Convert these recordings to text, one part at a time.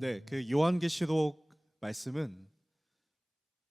네, 그 요한계시록 말씀은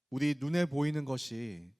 우리 눈에 보이는 것이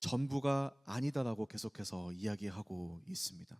전부가 아니다라고 계속해서 이야기하고 있습니다.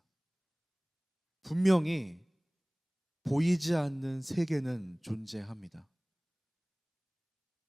분명히 보이지 않는 세계는 존재합니다.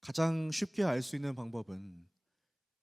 가장 쉽게 알 수 있는 방법은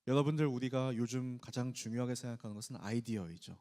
여러분들 우리가 요즘 가장 중요하게 생각하는 것은 아이디어이죠.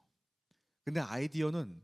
근데 아이디어는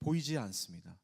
보이지 않습니다.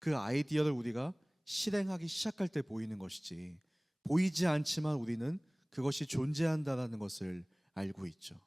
그 아이디어를 우리가 실행하기 시작할 때 보이는 것이지 보이지 않지만 우리는 그것이 존재한다라는 것을 알고 있죠.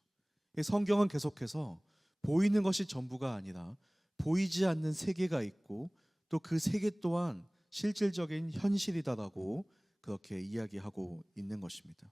이 성경은 계속해서 보이는 것이 전부가 아니라 보이지 않는 세계가 있고 또 그 세계 또한 실질적인 현실이다라고 그렇게 이야기하고 있는 것입니다.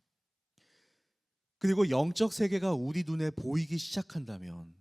그리고 영적 세계가 우리 눈에 보이기 시작한다면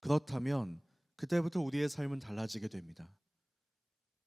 그렇다면 그때부터 우리의 삶은 달라지게 됩니다.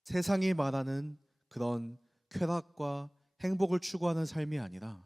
세상이 말하는 그런 쾌락과 행복을 추구하는 삶이 아니라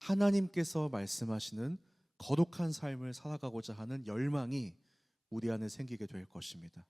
하나님께서 말씀하시는 거룩한 삶을 살아가고자 하는 열망이 우리 안에 생기게 될 것입니다.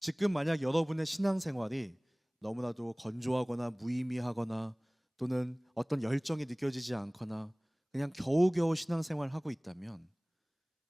지금 만약 여러분의 신앙생활이 너무나도 건조하거나 무의미하거나 또는 어떤 열정이 느껴지지 않거나 그냥 겨우겨우 신앙생활을 하고 있다면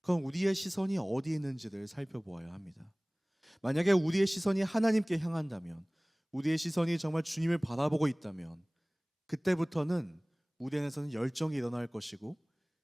그럼 우리의 시선이 어디에 있는지를 살펴보아야 합니다. 만약에 우리의 시선이 하나님께 향한다면 우리의 시선이 정말 주님을 바라보고 있다면 그때부터는 우리 안에서는 열정이 일어날 것이고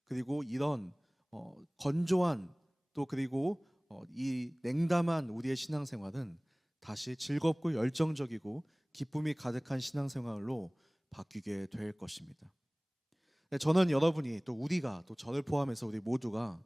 그리고 이런 어, 건조한 또 그리고 어, 이 냉담한 우리의 신앙생활은 다시 즐겁고 열정적이고 기쁨이 가득한 신앙생활로 바뀌게 될 것입니다. 네, 저는 여러분이 또 우리가 또 저를 포함해서 우리 모두가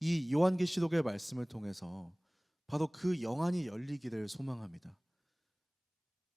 이 요한계시록의 말씀을 통해서 바로 그 영안이 열리기를 소망합니다.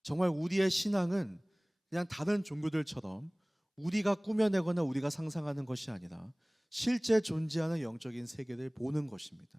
정말 우리의 신앙은 그냥 다른 종교들처럼 우리가 꾸며내거나 우리가 상상하는 것이 아니라 실제 존재하는 영적인 세계를 보는 것입니다.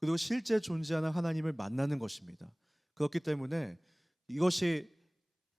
그리고 실제 존재하는 하나님을 만나는 것입니다. 그렇기 때문에 이것이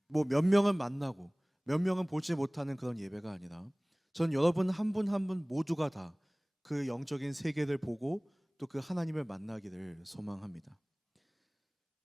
뭐 몇 명은 만나고 몇 명은 보지 못하는 그런 예배가 아니라 전 여러분 한 분 한 분 모두가 다 그 영적인 세계를 보고 또 그 하나님을 만나기를 소망합니다.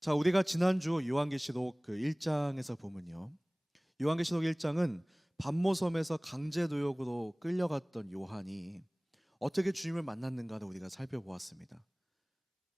자, 우리가 지난주 요한계시록 그 1장에서 보면요. 요한계시록 1장은 반모섬에서 강제 노역으로 끌려갔던 요한이 어떻게 주님을 만났는가를 우리가 살펴보았습니다.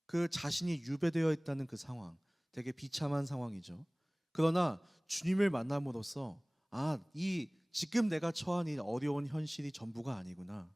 그 자신이 유배되어 있다는 그 상황, 되게 비참한 상황이죠. 그러나 주님을 만남으로써 아, 이 지금 내가 처한 이 어려운 현실이 전부가 아니구나.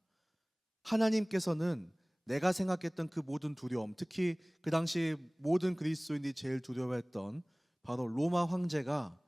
하나님께서는 내가 생각했던 그 모든 두려움, 특히 그 당시 모든 그리스도인들이 제일 두려워했던 바로 로마 황제가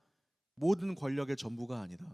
모든 권력의 전부가 아니라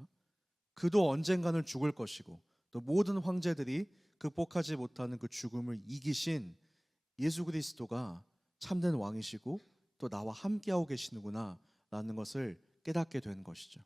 그도 언젠가는 죽을 것이고 또 모든 황제들이 극복하지 못하는 그 죽음을 이기신 예수 그리스도가 참된 왕이시고 또 나와 함께하고 계시는구나 라는 것을 깨닫게 된 것이죠.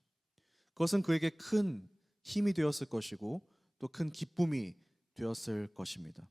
그것은 그에게 큰 힘이 되었을 것이고 또 큰 기쁨이 되었을 것입니다.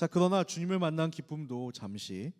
자, 그러나 주님을 만난 기쁨도 잠시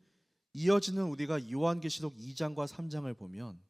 이어지는 우리가 요한계시록 2장과 3장을 보면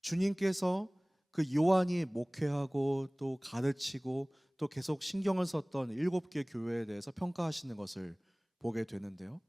주님께서 그 요한이 목회하고 또 가르치고 또 계속 신경을 썼던 일곱 개 교회에 대해서 평가하시는 것을 보게 되는데요.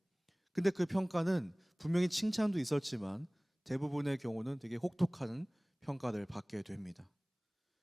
근데 그 평가는 분명히 칭찬도 있었지만 대부분의 경우는 되게 혹독한 평가를 받게 됩니다.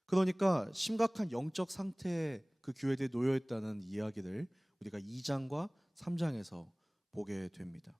그러니까 심각한 영적 상태에 그 교회들이 놓여 있다는 이야기를 우리가 2장과 3장에서 보게 됩니다.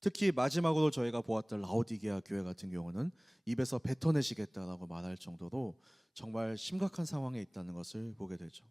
특히 마지막으로 저희가 보았던 라오디게아 교회 같은 경우는 입에서 뱉어내시겠다라고 말할 정도로 정말 심각한 상황에 있다는 것을 보게 되죠.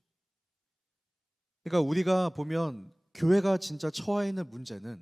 그러니까 우리가 보면 교회가 진짜 처해 있는 문제는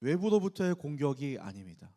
외부로부터의 공격이 아닙니다.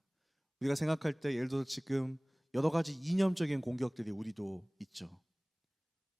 우리가 생각할 때 예를 들어 지금 여러 가지 이념적인 공격들이 우리도 있죠.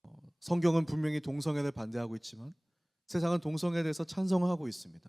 어, 성경은 분명히 동성애를 반대하고 있지만 세상은 동성애에 대해서 찬성하고 있습니다.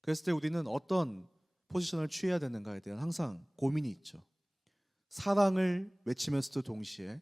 그랬을 때 우리는 어떤 포지션을 취해야 되는가에 대한 항상 고민이 있죠. 사랑을 외치면서도 동시에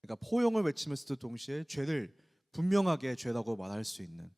그러니까 포용을 외치면서도 동시에 죄를 분명하게 죄라고 말할 수 있는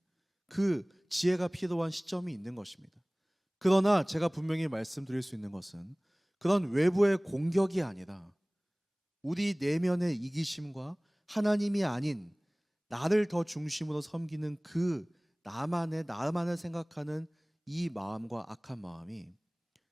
그 지혜가 필요한 시점이 있는 것입니다. 그러나 제가 분명히 말씀드릴 수 있는 것은 그런 외부의 공격이 아니라 우리 내면의 이기심과 하나님이 아닌 나를 더 중심으로 섬기는 그 나만의 나만을 생각하는 이 마음과 악한 마음이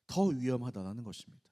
더 위험하다는 것입니다.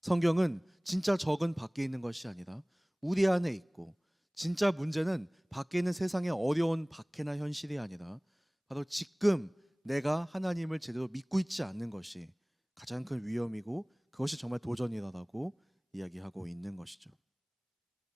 성경은 진짜 적은 밖에 있는 것이 아니라 우리 안에 있고 진짜 문제는 밖에 있는 세상의 어려운 박해나 현실이 아니라 바로 지금 내가 하나님을 제대로 믿고 있지 않는 것이 가장 큰 위험이고 그것이 정말 도전이라고 이야기하고 있는 것이죠.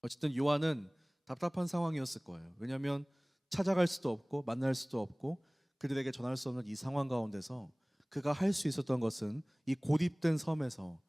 어쨌든 요한은 답답한 상황이었을 거예요. 왜냐하면 찾아갈 수도 없고 만날 수도 없고 그들에게 전할 수 없는 이 상황 가운데서 그가 할 수 있었던 것은 이 고립된 섬에서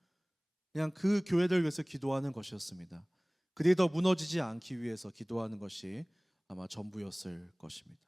그냥 그 교회를 위해서 기도하는 것이었습니다. 그들이 더 무너지지 않기 위해서 기도하는 것이 아마 전부였을 것입니다.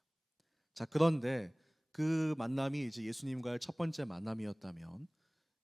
자, 그런데 그 만남이 이제 예수님과의 첫 번째 만남이었다면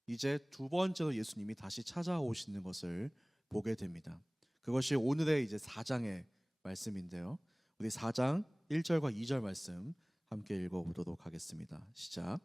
이제 두 번째로 예수님이 다시 찾아오시는 것을 보게 됩니다. 그것이 오늘의 이제 4장의 말씀인데요. 우리 4장 1절과 2절 말씀 함께 읽어 보도록 하겠습니다. 시작.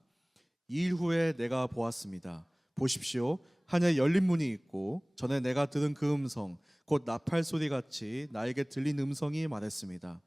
이일 후에 내가 보았습니다. 보십시오. 하늘 열린 문이 있고 전에 내가 들은 그 음성 곧 나팔 소리 같이 나에게 들린 음성이 말했습니다.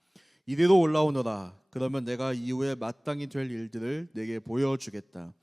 이리로 올라오너라. 그러면 내가 이후에 마땅히 될 일들을 내게 보여주겠다.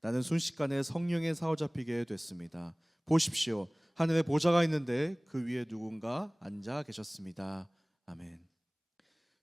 나는 순식간에 성령에 사로잡히게 됐습니다. 보십시오. 하늘에 보좌가 있는데 그 위에 누군가 앉아 계셨습니다. 아멘.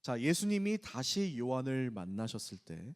자, 예수님이 다시 요한을 만나셨을 때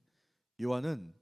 요한은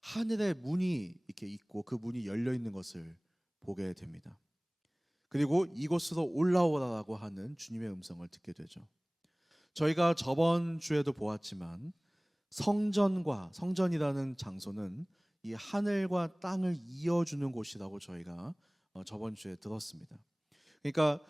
하늘의 문이 이렇게 있고 그 문이 열려 있는 것을 보게 됩니다. 그리고 이곳으로 올라오라라고 하는 주님의 음성을 듣게 되죠. 저희가 저번 주에도 보았지만 성전과 성전이라는 장소는 이 하늘과 땅을 이어주는 곳이라고 저희가 어, 저번 주에 들었습니다. 그러니까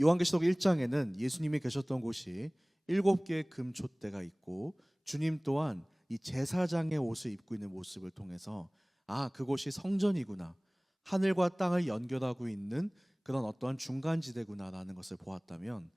요한계시록 1장에는 예수님이 계셨던 곳이 일곱 개의 금촛대가 있고 주님 또한 이 제사장의 옷을 입고 있는 모습을 통해서 아 그곳이 성전이구나 하늘과 땅을 연결하고 있는 그런 어떠한 중간 지대구나라는 것을 보았다면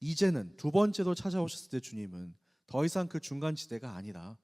이제는 두 번째로 찾아오셨을 때 주님은 더 이상 그 중간 지대가 아니라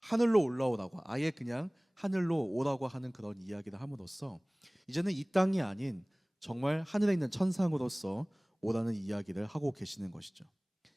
하늘로 올라오라고 아예 그냥 하늘로 오라고 하는 그런 이야기를 함으로써 이제는 이 땅이 아닌 정말 하늘에 있는 천상으로서 오라는 이야기를 하고 계시는 것이죠.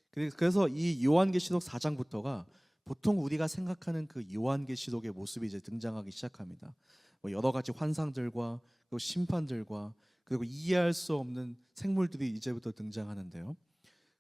그래서 이 요한계시록 4장부터가 보통 우리가 생각하는 그 요한계시록의 모습이 이제 등장하기 시작합니다. 뭐 여러 가지 환상들과 그리고 심판들과 그리고 이해할 수 없는 생물들이 이제부터 등장하는데요.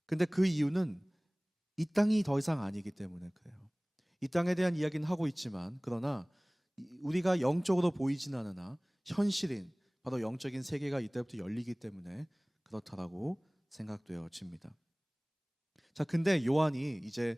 근데 그 이유는 이 땅이 더 이상 아니기 때문에 그래요. 이 땅에 대한 이야기는 하고 있지만 그러나 우리가 영적으로 보이진 않으나 현실인 바로 영적인 세계가 이때부터 열리기 때문에 그렇다라고 생각되어집니다. 자, 근데 요한이 이제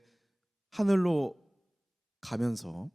하늘로 가면서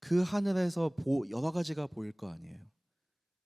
그 하늘에서 여러 가지가 보일 거 아니에요.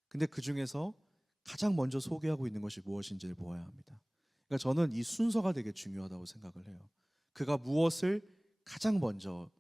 근데 그 중에서 가장 먼저 소개하고 있는 것이 무엇인지를 보아야 합니다. 그러니까 저는 이 순서가 되게 중요하다고 생각을 해요. 그가 무엇을 가장 먼저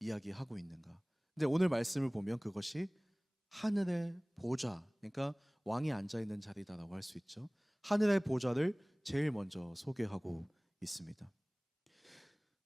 이야기하고 있는가. 근데 오늘 말씀을 보면 그것이 하늘의 보좌, 그러니까 왕이 앉아 있는 자리다라고 할 수 있죠. 하늘의 보좌를 제일 먼저 소개하고 있습니다.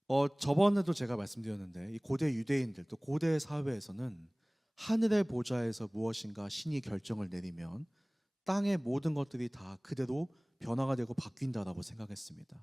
어, 저번에도 제가 말씀드렸는데 이 고대 유대인들 또 고대 사회에서는 하늘의 보좌에서 무엇인가 신이 결정을 내리면 땅의 모든 것들이 다 그대로 변화가 되고 바뀐다라고 생각했습니다.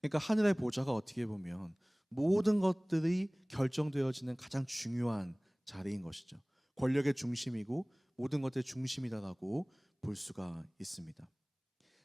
그러니까 하늘의 보좌가 어떻게 보면 모든 것들이 결정되어지는 가장 중요한 자리인 것이죠. 권력의 중심이고 모든 것의 중심이다라고 볼 수가 있습니다.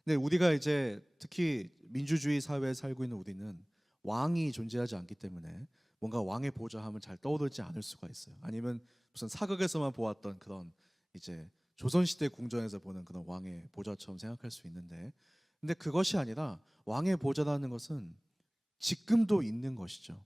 근데 우리가 이제 특히 민주주의 사회에 살고 있는 우리는 왕이 존재하지 않기 때문에 뭔가 왕의 보좌하면 잘 떠오르지 않을 수가 있어요. 아니면 무슨 사극에서만 보았던 그런 이제 조선시대 궁전에서 보는 그런 왕의 보좌처럼 생각할 수 있는데 근데 그것이 아니라 왕의 보좌라는 것은 지금도 있는 것이죠.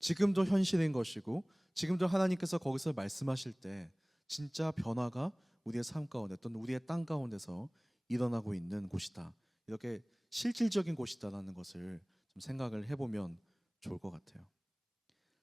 지금도 현실인 것이고 지금도 하나님께서 거기서 말씀하실 때 진짜 변화가 우리의 삶 가운데 또는 우리의 땅 가운데서 일어나고 있는 곳이다. 이렇게 실질적인 곳이다라는 것을 좀 생각을 해보면 좋을 것 같아요.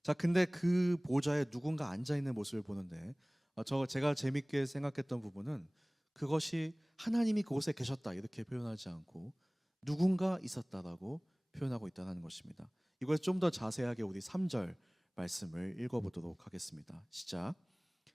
자, 근데 그 보좌에 누군가 앉아 있는 모습을 보는데 어, 저 제가 재밌게 생각했던 부분은 그것이 하나님이 그곳에 계셨다 이렇게 표현하지 않고 누군가 있었다라고 표현하고 있다는 것입니다. 이걸 좀 더 자세하게 우리 3절 말씀을 읽어보도록 하겠습니다. 시작.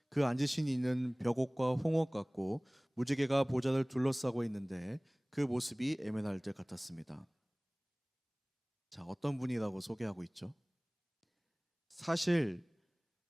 그 앉으신 이는 벽옥과 홍옥 같고 무지개가 보좌를 둘러싸고 있는데 그 모습이 에메랄드 같았습니다. 자, 어떤 분이라고 소개하고 있죠? 사실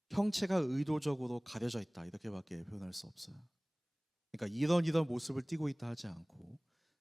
형체가 의도적으로 가려져 있다 이렇게밖에 표현할 수 없어요. 그러니까 이런 이런 모습을 띠고 있다 하지 않고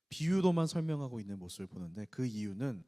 비유로만 설명하고 있는 모습을 보는데 그 이유는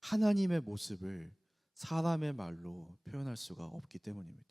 하나님의 모습을 사람의 말로 표현할 수가 없기 때문입니다.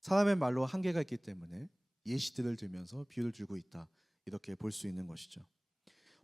사람의 말로 한계가 있기 때문에 예시들을 들면서 비유를 들고 있다 이렇게 볼 수 있는 것이죠.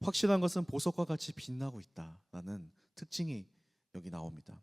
확실한 것은 보석과 같이 빛나고 있다라는 특징이 여기 나옵니다.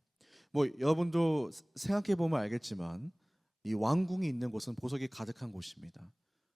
뭐 여러분도 생각해 보면 알겠지만 이 왕궁이 있는 곳은 보석이 가득한 곳입니다.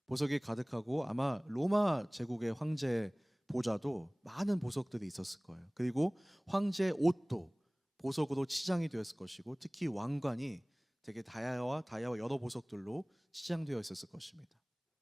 보석이 가득하고 아마 로마 제국의 황제 보좌도 많은 보석들이 있었을 거예요. 그리고 황제 옷도 보석으로 치장이 되었을 것이고 특히 왕관이 되게 다야와 다야와 여러 보석들로 치장되어 있었을 것입니다.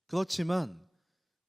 그렇지만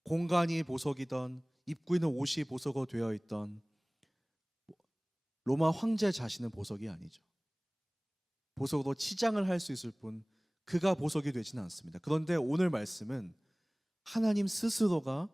공간이 보석이던 입고 있는 옷이 보석으로 되어 있던 로마 황제 자신은 보석이 아니죠. 보석으로 치장을 할 수 있을 뿐 그가 보석이 되지는 않습니다. 그런데 오늘 말씀은 하나님 스스로가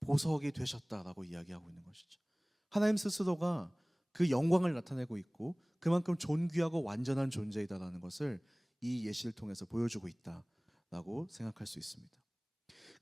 보석이 되셨다라고 이야기하고 있는 것이죠. 하나님 스스로가 그 영광을 나타내고 있고 그만큼 존귀하고 완전한 존재이다라는 것을 이 예시를 통해서 보여주고 있다라고 생각할 수 있습니다.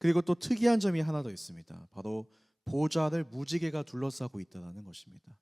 그리고 또 특이한 점이 하나 더 있습니다. 바로 보좌를 무지개가 둘러싸고 있다라는 것입니다.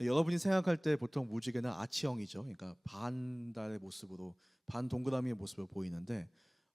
여러분이 생각할 때 보통 무지개는 아치형이죠. 그러니까 반달의 모습으로 반 동그라미의 모습으로 보이는데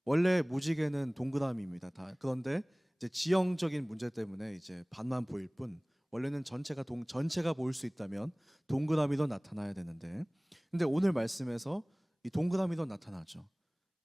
원래 무지개는 동그라미입니다. 다 그런데 이제 지형적인 문제 때문에 이제 반만 보일 뿐 원래는 전체가 동 전체가 보일 수 있다면 동그라미도 나타나야 되는데 근데 오늘 말씀에서 이 동그라미도 나타나죠.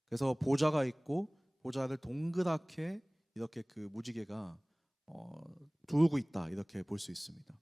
그래서 보좌가 있고 보좌를 동그랗게 이렇게 그 무지개가 어, 두르고 있다 이렇게 볼 수 있습니다.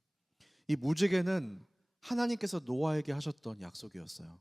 이 무지개는 하나님께서 노아에게 하셨던 약속이었어요.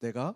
내가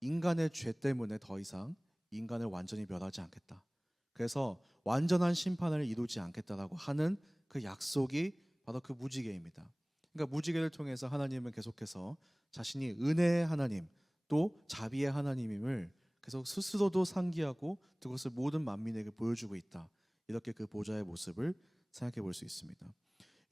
인간의 죄 때문에 더 이상 인간을 완전히 멸하지 않겠다. 그래서 완전한 심판을 이루지 않겠다라고 하는 그 약속이 바로 그 무지개입니다. 그러니까 무지개를 통해서 하나님은 계속해서 자신이 은혜의 하나님 또 자비의 하나님임을 계속 스스로도 상기하고 그것을 모든 만민에게 보여주고 있다. 이렇게 그 보좌의 모습을 생각해 볼 수 있습니다.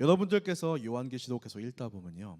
여러분들께서 요한계시록 계속 읽다 보면요.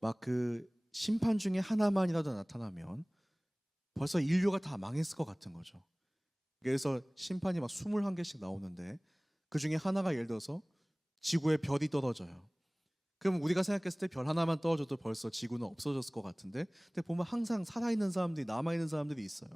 막 그 심판 중에 하나만이라도 나타나면 벌써 인류가 다 망했을 것 같은 거죠. 그래서 심판이 막 21개씩 나오는데 그 중에 하나가 예를 들어서 지구에 별이 떨어져요. 그럼 우리가 생각했을 때 별 하나만 떨어져도 벌써 지구는 없어졌을 것 같은데 근데 보면 항상 살아있는 사람들이 남아있는 사람들이 있어요.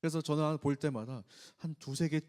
그래서 저는 볼 때마다 한 두세 개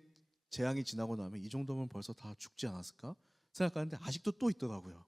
재앙이 지나고 나면 이 정도면 벌써 다 죽지 않았을까 생각하는데 아직도 또 있더라고요.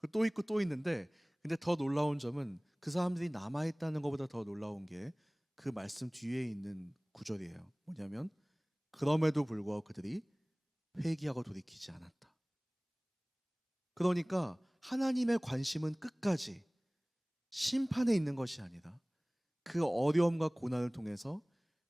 그또 있고 또 있는데 근데 더 놀라운 점은 그 사람들이 남아있다는 것보다 더 놀라운 게 그 말씀 뒤에 있는 구절이에요. 뭐냐면 그럼에도 불구하고 그들이 회개하고 돌이키지 않았다. 그러니까 하나님의 관심은 끝까지 심판에 있는 것이 아니라 그 어려움과 고난을 통해서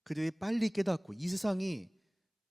그들이 빨리 깨닫고 이 세상이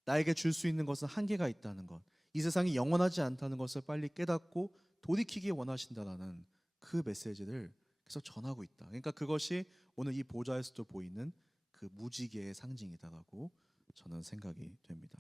나에게 줄 수 있는 것은 한계가 있다는 것, 이 세상이 영원하지 않다는 것을 빨리 깨닫고 돌이키기 원하신다라는 그 메시지를 계속 전하고 있다. 그러니까 그것이 오늘 이 보좌에서도 보이는 그 무지개의 상징이다라고 저는 생각이 됩니다.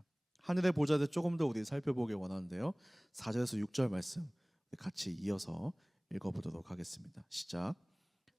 하늘의 보좌를 조금 더 우리 살펴보길 원하는데요. 4절에서 6절 말씀 같이 이어서 읽어보도록 하겠습니다. 시작.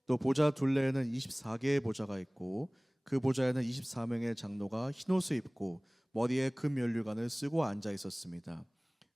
또 보좌 둘레에는 24개의 보좌가 있고 그 보좌에는 24명의 장로가 흰옷을 입고 머리에 금 연류관을 쓰고 앉아 있었습니다.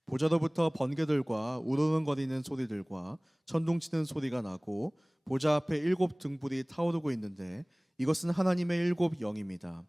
보좌로부터 번개들과 우르릉거리는 소리들과 천둥치는 소리가 나고 보좌 앞에 일곱 등불이 타오르고 있는데 이것은 하나님의 일곱 영입니다.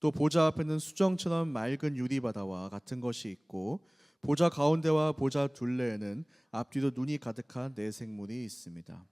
또 보좌 앞에는 수정처럼 맑은 유리바다와 같은 것이 있고 보좌 가운데와 보좌 둘레에는 앞뒤로 눈이 가득한 네 생물이 있습니다.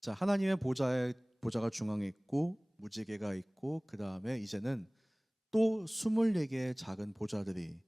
자, 하나님의 보좌에 보좌가 중앙에 있고 무지개가 있고 그 다음에 이제는 또 24개의 작은 보좌들이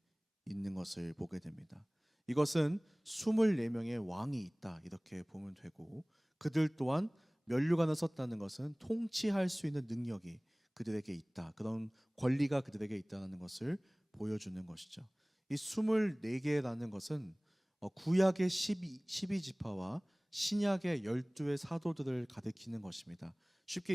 있는 것을 보게 됩니다. 이것은 24명의 왕이 있다 이렇게 보면 되고 그들 또한 면류관을 썼다는 것은 통치할 수 있는 능력이 그들에게 있다. 그런 권리가 그들에게 있다는 것을 보여주는 것이죠. 이 24개라는 것은 어, 구약의 12, 12지파와 신약의 12의 사도들을 가리키는 것입니다. 쉽게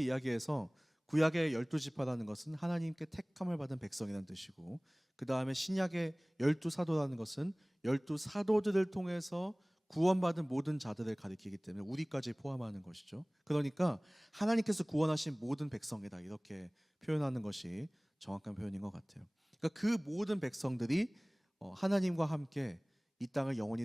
이야기해서 구약의 12지파라는 것은 하나님께 택함을 받은 백성이라는 뜻이고 그 다음에 신약의 12사도라는 것은 12사도들을 통해서 구원받은 모든 자들을 가리키기 때문에 우리까지 포함하는 것이죠. 그러니까 하나님께서 구원하신 모든 백성이다 이렇게 표현하는 것이 정확한 표현인 것 같아요. 그러니까 그 모든 백성들이 어, 하나님과 함께 이 땅을 영원히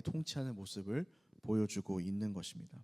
통치하는 모습을 보여주고 있는 것입니다.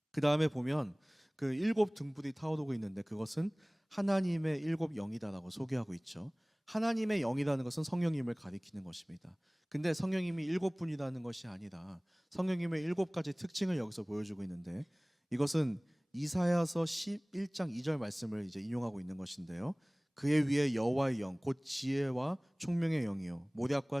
그 다음에 보면 그 일곱 등불이 타오르고 있는데 그것은 하나님의 일곱 영이다라고 소개하고 있죠. 하나님의 영이라는 것은 성령님을 가리키는 것입니다. 근데 성령님이 일곱 분이라는 것이 아니라 성령님의 일곱 가지 특징을 여기서 보여주고 있는데 이것은 이사야서 11장 2절 말씀을 이제 인용하고 있는 것인데요. 그의 위에 여호와의 영, 곧 지혜와 총명의 영이요, 모략과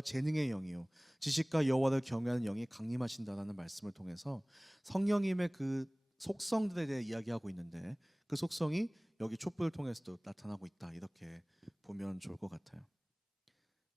재능의 영이요, 지식과 여호와를 경외하는 영이 강림하신다라는 말씀을 통해서 성령님의 그 속성들에 대해 이야기하고 있는데 그 속성이 여기 촛불을 통해서도 나타나고 있다 이렇게 보면 좋을 것 같아요.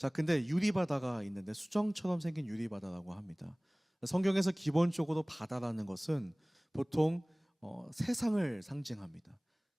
자, 근데 유리바다가 있는데 수정처럼 생긴 유리바다라고 합니다. 성경에서 기본적으로 바다라는 것은 보통 어, 세상을 상징합니다.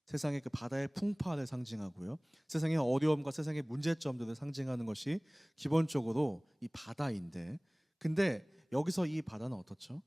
세상의 그 바다의 풍파를 상징하고요. 세상의 어려움과 세상의 문제점들을 상징하는 것이 기본적으로 이 바다인데, 근데 여기서 이 바다는 어떻죠?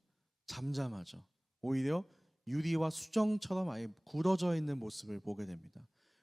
잠잠하죠. 오히려 유리와 수정처럼 아예 굳어져 있는 모습을 보게 됩니다.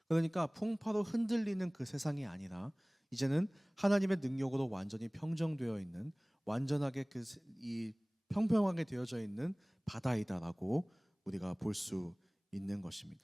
그러니까 풍파로 흔들리는 그 세상이 아니라 이제는 하나님의 능력으로 완전히 평정되어 있는 완전하게 그 이 평평하게 되어져 있는 바다이다라고 우리가 볼 수 있는 것입니다.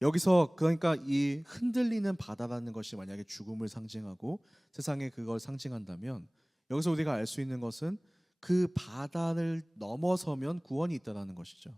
여기서 그러니까 이 흔들리는 바다라는 것이 만약에 죽음을 상징하고 세상에 그걸 상징한다면 여기서 우리가 알 수 있는 것은 그 바다를 넘어서면 구원이 있다라는 것이죠.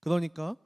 그러니까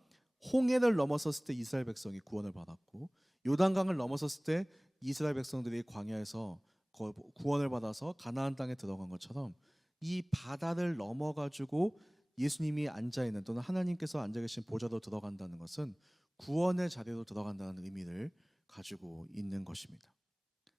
홍해를 넘어섰을 때 이스라엘 백성이 구원을 받았고 요단강을 넘어섰을 때 이스라엘 백성들이 광야에서 거- 구원을 받아서 가나안 땅에 들어간 것처럼 이 바다를 넘어 가지고 예수님이 앉아 있는 또는 하나님께서 앉아 계신 보좌로 들어간다는 것은 구원의 자리로 들어간다는 의미를 가지고 있는 것입니다.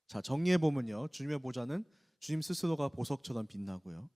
자, 정리해 보면요. 주님의 보좌는 주님 스스로가 보석처럼 빛나고요.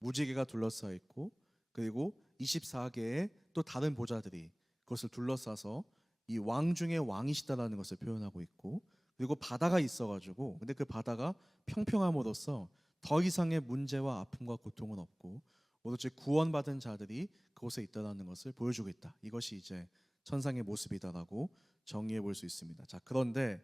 무지개가 둘러싸여 있고 그리고 24개의 또 다른 보좌들이 그것을 둘러싸서 이 왕 중에 왕이시다라는 것을 표현하고 있고 그리고 바다가 있어가지고 근데 그 바다가 평평함으로써 더 이상의 문제와 아픔과 고통은 없고 오로지 구원받은 자들이 그곳에 있다라는 것을 보여주고 있다. 이것이 이제 천상의 모습이다라고 정의해 볼 수 있습니다. 자 그런데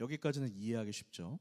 여기까지는 이해하기 쉽죠.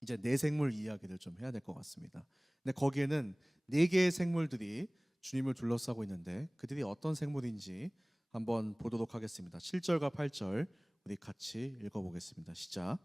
이제 내 생물 이야기를 좀 해야 될 것 같습니다. 근데 거기에는 네 개의 생물들이 주님을 둘러싸고 있는데 그들이 어떤 생물인지 한번 보도록 하겠습니다. 7절과 8절 우리 같이 읽어보겠습니다. 시작.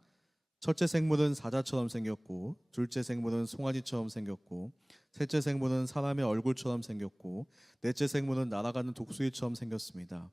첫째 생물은 사자처럼 생겼고, 둘째 생물은 송아지처럼 생겼고, 셋째 생물은 사람의 얼굴처럼 생겼고, 넷째 생물은 날아가는 독수리처럼 생겼습니다.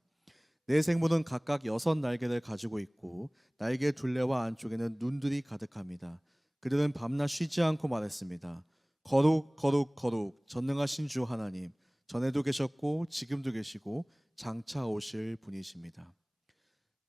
네 생물은 각각 여섯 날개를 가지고 있고, 날개 둘레와 안쪽에는 눈들이 가득합니다. 그들은 밤낮 쉬지 않고 말했습니다. 거룩, 거룩, 거룩, 전능하신 주 하나님, 전에도 계셨고, 지금도 계시고, 장차 오실 분이십니다.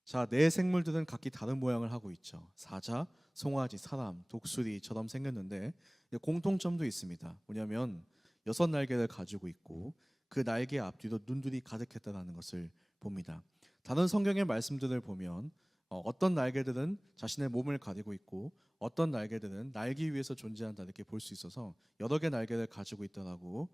자, 네 생물들은 각기 다른 모양을 하고 있죠. 사자, 송아지, 사람, 독수리처럼 생겼는데 공통점도 있습니다. 뭐냐면 여섯 날개를 가지고 있고 그 날개 앞뒤로 눈들이 가득했다는 것을 봅니다. 다른 성경의 말씀들을 보면 어, 어떤 날개들은 자신의 몸을 가리고 있고 어떤 날개들은 날기 위해서 존재한다 이렇게 볼 수 있어서 여러 개 날개를 가지고 있다라고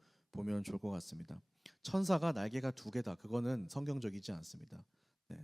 보면 좋을 것 같습니다. 천사가 날개가 두 개다. 그거는 성경적이지 않습니다. 네.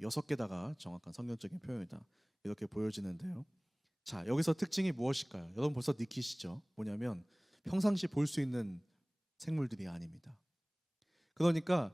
여섯 개다가 정확한 성경적인 표현이다. 이렇게 보여지는데요. 자, 여기서 특징이 무엇일까요? 여러분 벌써 느끼시죠? 뭐냐면 평상시 볼 수 있는 생물들이 아닙니다. 그러니까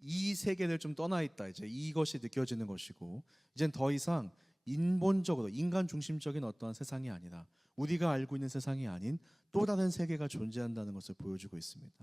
이 세계를 좀 떠나 있다. 이제 이것이 느껴지는 것이고 이젠 더 이상 인본적으로 인간 중심적인 어떠한 세상이 아니라 우리가 알고 있는 세상이 아닌 또 다른 세계가 존재한다는 것을 보여주고 있습니다.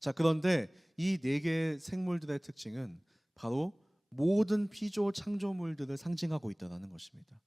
자, 그런데 이 네 개의 생물들의 특징은 바로 모든 피조 창조물들을 상징하고 있다는 것입니다.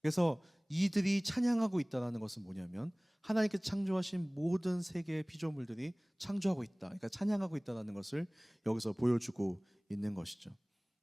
그래서 이들이 찬양하고 있다는 것은 뭐냐면 하나님께서 창조하신 모든 세계의 피조물들이 창조하고 있다. 그러니까 찬양하고 있다는 것을 여기서 보여주고 있는 것이죠.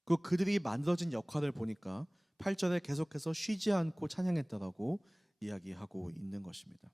그 그들이 만들어진 역할을 보니까 8절에 계속해서 쉬지 않고 찬양했다라고 이야기하고 있는 것입니다.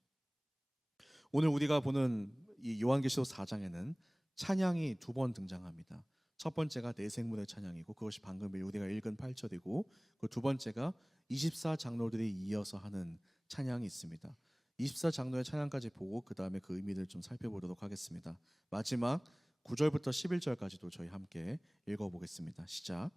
오늘 우리가 보는 이 요한계시록 4장에는 찬양이 두 번 등장합니다. 첫 번째가 내 생물의 찬양이고 그것이 방금 우리가 읽은 8절이고 그 두 번째가 24 장로들이 이어서 하는 찬양이 있습니다. 24 장로의 찬양까지 보고 그 다음에 그 의미를 좀 살펴보도록 하겠습니다. 마지막 9절부터 11절까지도 저희 함께 읽어보겠습니다. 시작.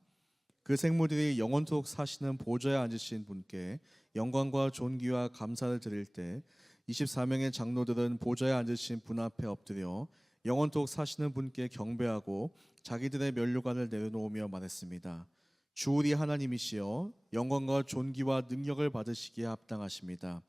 그 생물들이 영원토록 사시는 보좌에 앉으신 분께 영광과 존귀와 감사를 드릴 때 24명의 장로들은 보좌에 앉으신 분 앞에 엎드려 영원토록 사시는 분께 경배하고 자기들의 면류관을 내려놓으며 말했습니다. 주 우리 하나님이시여 영광과 존귀와 능력을 받으시기에 합당하십니다.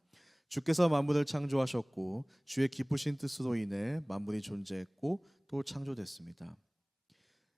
주께서 만물을 창조하셨고 주의 기쁘신 뜻으로 인해 만물이 존재했고 또 창조됐습니다.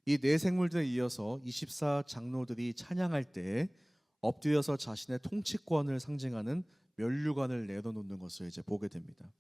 이 네 생물들에 이어서 24 장로들이 찬양할 때 엎드려서 자신의 통치권을 상징하는 면류관을 내려놓는 것을 이제 보게 됩니다.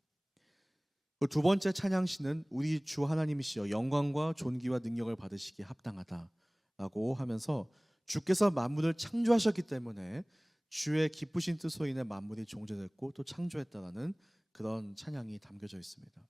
그두 번째 찬양시는 우리 주 하나님이시여 영광과 존귀와 능력을 받으시기에 합당하다라고 하면서 주께서 만물을 창조하셨기 때문에 주의 기쁘신 뜻으로 인해 만물이 존재됐고 또 창조했다라는 그런 찬양이 담겨져 있습니다.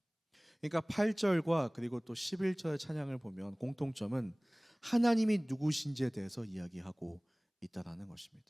그러니까 8절과 그리고 또 11절의 찬양을 보면 공통점은 하나님이 누구신지에 대해서 이야기하고 있다라는 것입니다.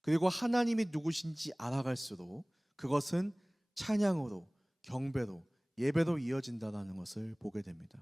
그리고 하나님이 누구신지 알아갈수록 그것은 찬양으로 경배로 예배로 이어진다라는 것을 보게 됩니다.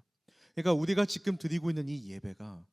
그러니까 우리가 지금 드리고 있는 이 예배가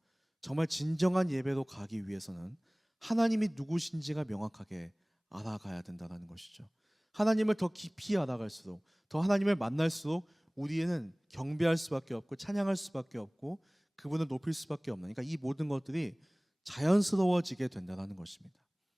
정말 진정한 예배로 가기 위해서는 하나님이 누구신지가 명확하게 알아가야 된다는 것이죠. 하나님을 더 깊이 알아갈수록 더 하나님을 만날수록 우리는 경배할 수밖에 없고 찬양할 수밖에 없고 그분을 높일 수밖에 없는 그러니까 이 모든 것들이 자연스러워지게 된다는 것입니다.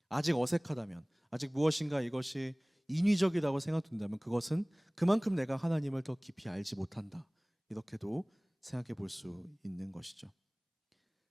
아직 어색하다면 아직 무엇인가 이것이 인위적이라고 생각된다면 그것은 그만큼 내가 하나님을 더 깊이 알지 못한다. 이렇게도 생각해 볼 수 있는 것이죠.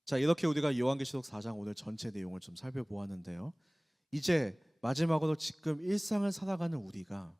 자, 이렇게 우리가 요한계시록 4장 오늘 전체 내용을 좀 살펴보았는데요. 이제 마지막으로 지금 일상을 살아가는 우리가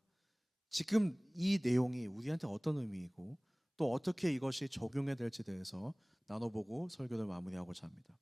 지금 이 내용이 우리한테 어떤 의미이고 또 어떻게 이것이 적용해야 될지 대해서 나눠보고 설교를 마무리하고자 합니다.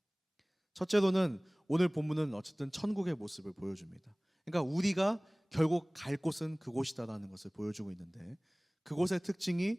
첫째로는 오늘 본문은 어쨌든 천국의 모습을 보여줍니다. 그러니까 우리가 결국 갈 곳은 그곳이다라는 것을 보여주고 있는데 그곳의 특징이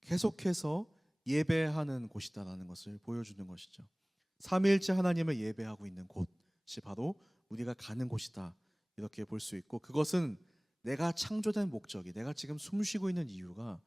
계속해서 예배하는 곳이다라는 것을 보여주는 것이죠. 삼위일체 하나님을 예배하고 있는 곳이 바로 우리가 가는 곳이다 이렇게 볼 수 있고 그것은 내가 창조된 목적이 내가 지금 숨쉬고 있는 이유가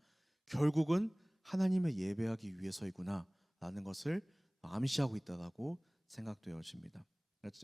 결국은 하나님을 예배하기 위해서이구나라는 것을 암시하고 있다라고 생각되어집니다.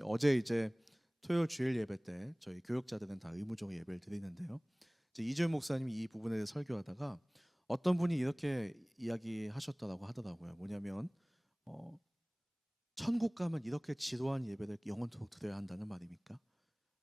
어제 이제 토요일 주일 예배 때 저희 교육자들은 다 의무적으로 예배를 드리는데요. 이제 이주일 목사님이 이 부분에 대해 설교하다가 어떤 분이 이렇게 이야기하셨다라고 하더라고요. 뭐냐면 어, 천국 가면 이렇게 지루한 예배를 영원토록 드려야 한다는 말입니까?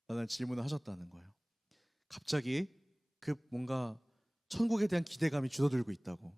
라는 질문을 하셨다는 거예요. 갑자기 그 뭔가 천국에 대한 기대감이 줄어들고 있다고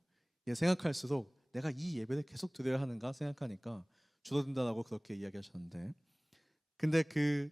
예, 생각할수록 내가 이 예배를 계속 드려야 하는가 생각하니까 줄어든다라고 그렇게 이야기하셨는데 근데 그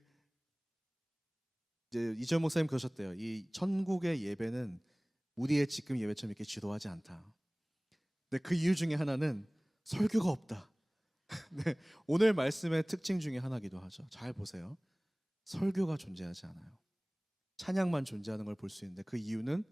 이제 이전 목사님 그러셨대요. 이 천국의 예배는 우리의 지금 예배처럼 이렇게 지루하지 않다. 근데 그 이유 중에 하나는 설교가 없다. 네, 오늘 말씀의 특징 중에 하나기도 하죠. 잘 보세요. 설교가 존재하지 않아요. 찬양만 존재하는 걸 볼 수 있는데 그 이유는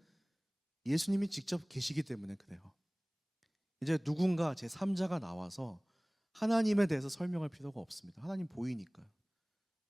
예수님이 직접 계시기 때문에 그래요. 이제 누군가 제 3자가 나와서 하나님에 대해서 설명할 필요가 없습니다. 하나님 보이니까요.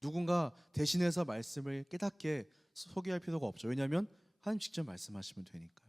누군가 대신해서 말씀을 깨닫게 소개할 필요가 없죠. 왜냐하면 하나님 직접 말씀하시면 되니까요.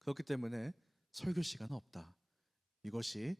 그렇기 때문에 설교 시간은 없다. 이것이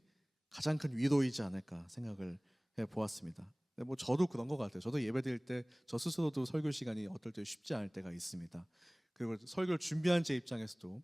가장 큰 위로이지 않을까 생각을 해 보았습니다. 뭐 저도 그런 것 같아요. 저도 예배 드릴 때 저 스스로도 설교 시간이 어떨 때 쉽지 않을 때가 있습니다. 그리고 설교를 준비한 제 입장에서도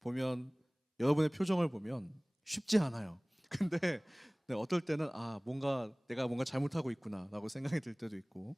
보면 여러분의 표정을 보면 쉽지 않아요. 근데 네, 어떨 때는 아 뭔가 내가 뭔가 잘못하고 있구나라고 생각이 들 때도 있고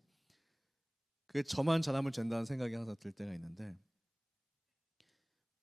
그 저만 잘하면 된다는 생각이 항상 들 때가 있는데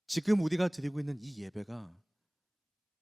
지금 우리가 드리고 있는 이 예배가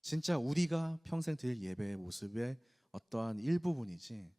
진짜 우리가 평생 드릴 예배의 모습의 어떠한 일부분이지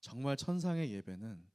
정말 천상의 예배는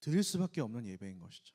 드릴 수밖에 없는 예배인 것이죠.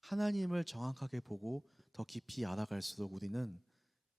하나님을 정확하게 보고 더 깊이 알아갈수록 우리는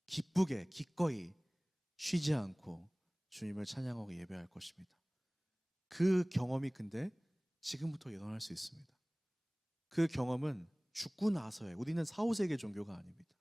기쁘게 기꺼이 쉬지 않고 주님을 찬양하고 예배할 것입니다. 그 경험이 근데 지금부터 일어날 수 있습니다. 그 경험은 죽고 나서에 우리는 사후세계 종교가 아닙니다.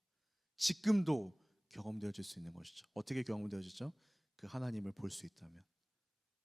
지금도 경험되어질 수 있는 것이죠. 어떻게 경험되어지죠? 그 하나님을 볼 수 있다면,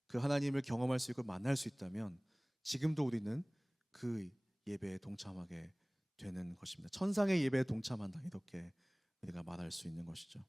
그 하나님을 경험할 수 있고 만날 수 있다면, 지금도 우리는 그 예배에 동참하게 되는 것입니다. 천상의 예배에 동참한다 이렇게 우리가 말할 수 있는 것이죠.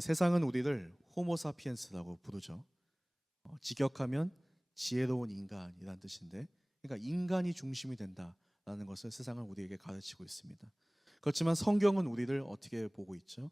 세상은 우리를 호모사피엔스라고 부르죠. 어, 직역하면 지혜로운 인간이라는 뜻인데, 그러니까 인간이 중심이 된다라는 것을 세상은 우리에게 가르치고 있습니다. 그렇지만 성경은 우리를 어떻게 보고 있죠?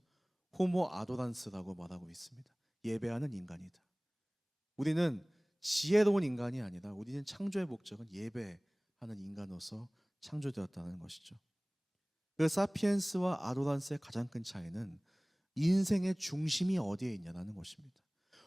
호모 아도란스라고 말하고 있습니다. 예배하는 인간이다. 우리는 지혜로운 인간이 아니라 우리는 창조의 목적은 예배하는 인간으로서 창조되었다는 것이죠. 그 사피엔스와 아도란스의 가장 큰 차이는 인생의 중심이 어디에 있냐라는 것입니다.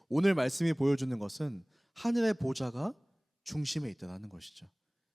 오늘 말씀이 보여주는 것은 하늘의 보좌가 중심에 있다는 것이죠.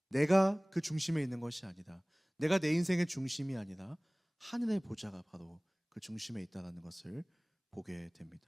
내가 그 중심에 있는 것이 아니다. 내가 내 인생의 중심이 아니라 하늘의 보좌가 바로 그 중심에 있다는 것을 보게 됩니다.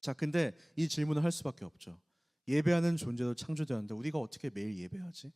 자, 근데 이 질문을 할 수밖에 없죠. 예배하는 존재로 창조되었는데 우리가 어떻게 매일 예배하지?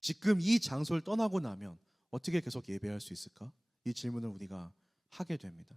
지금 이 장소를 떠나고 나면 어떻게 계속 예배할 수 있을까? 이 질문을 우리가 하게 됩니다.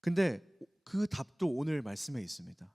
근데 그 답도 오늘 말씀에 있습니다.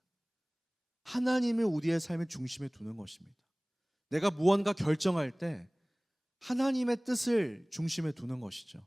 하나님을 우리의 삶의 중심에 두는 것입니다. 내가 무언가 결정할 때 하나님의 뜻을 중심에 두는 것이죠.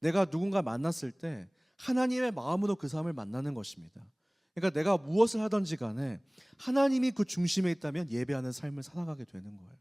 내가 누군가 만났을 때 하나님의 마음으로 그 사람을 만나는 것입니다. 그러니까 내가 무엇을 하든지 간에 하나님이 그 중심에 있다면 예배하는 삶을 살아가게 되는 거예요.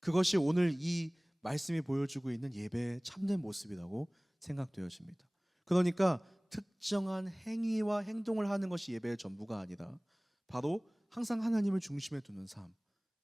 그것이 오늘 이 말씀이 보여주고 있는 예배의 참된 모습이라고 생각되어집니다. 그러니까 특정한 행위와 행동을 하는 것이 예배의 전부가 아니라 바로 항상 하나님을 중심에 두는 삶.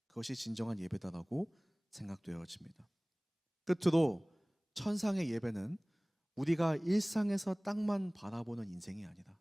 그것이 진정한 예배다라고 생각되어집니다. 끝으로 천상의 예배는 우리가 일상에서 땅만 바라보는 인생이 아니다.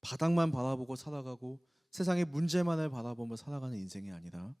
바닥만 바라보고 살아가고 세상의 문제만을 바라보며 살아가는 인생이 아니라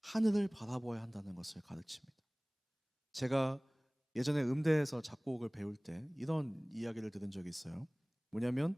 하늘을 바라보아야 한다는 것을 가르칩니다. 제가 예전에 음대에서 작곡을 배울 때 이런 이야기를 들은 적이 있어요. 뭐냐면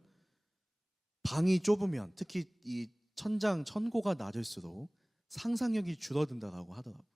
방이 좁으면 특히 이 천장 천고가 낮을수록 상상력이 줄어든다라고 하더라고요.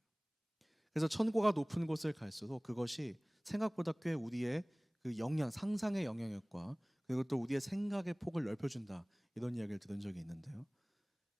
그래서 천고가 높은 곳을 갈수록 그것이 생각보다 꽤 우리의 그 영향, 상상의 영향력과 그리고 또 우리의 생각의 폭을 넓혀준다 이런 이야기를 들은 적이 있는데요.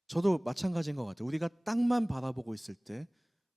저도 마찬가지인 것 같아요. 우리가 땅만 바라보고 있을 때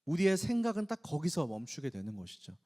우리의 생각은 딱 거기서 멈추게 되는 것이죠.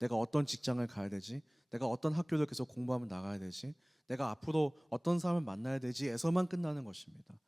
내가 어떤 직장을 가야 되지? 내가 어떤 학교를 계속 공부하면 나가야 되지? 내가 앞으로 어떤 사람을 만나야 되지?에서만 끝나는 것입니다.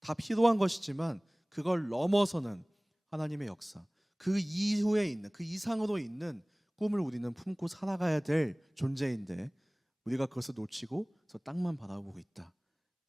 다 필요한 것이지만 그걸 넘어서는 하나님의 역사, 그 이후에 있는 그 이상으로 있는 꿈을 우리는 품고 살아가야 될 존재인데 우리가 그것을 놓치고 저 땅만 바라보고 있다.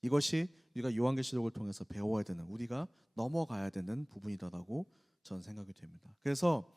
이것이 우리가 요한계시록을 통해서 배워야 되는 우리가 넘어가야 되는 부분이다라고 저는 생각이 됩니다. 그래서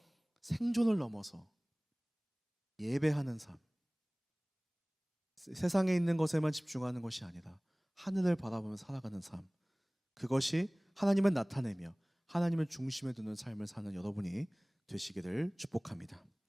생존을 넘어서 예배하는 삶, 세상에 있는 것에만 집중하는 것이 아니라 하늘을 바라보며 살아가는 삶, 그것이 하나님을 나타내며 하나님을 중심에 두는 삶을 사는 여러분이 되시기를 축복합니다.